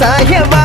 बाबासाहेबान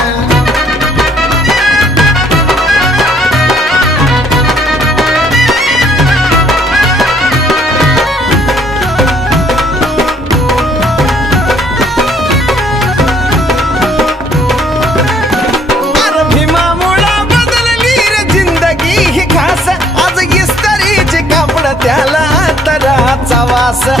तराचा वास eh.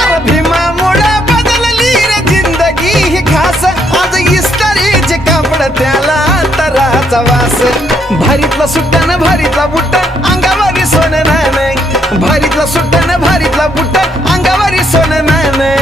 अरे भीमामुळा बदलली रे जिंदगी ही खास. आज इस्त्रीचे कापड त्याला तराचा वास. भारीतला सुट्ट्यानं भारीतला बुट्ट अंगावरी सोनं नाणं भारीतला सुट्ट्यानं भारीतला बुट्ट अंगावरी सोनं नाणं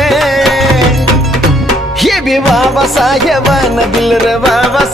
हे बी बाबा साहेबान दिल रे बाबा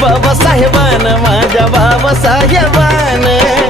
साहेबान बाबा साहेबान माझ्या बाबा साहेबान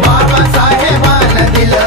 बाबासाहेबान दिलं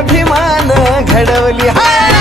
पिढी माझ्या भीमान घडवली. हाय!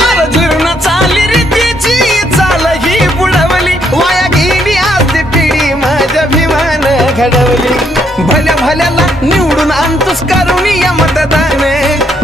अरे जीर्ण चाली रीतीची चाल ही बुडवली. वाया गेली असती पिढी माझ्या भीमान घडवली. भल्या भल्याला निवडून आणतोस करून या मतदान.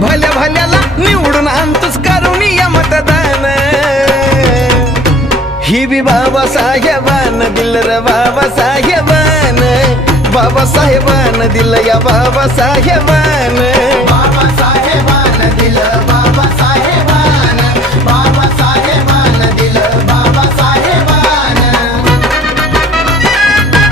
भल्या भल्याला निवडून आणतोस करून या मतदान. ही बी बाबा साहेबान दिल बाबा साहेबान बाबा या बाबा साहेबान बाबासाहेबान.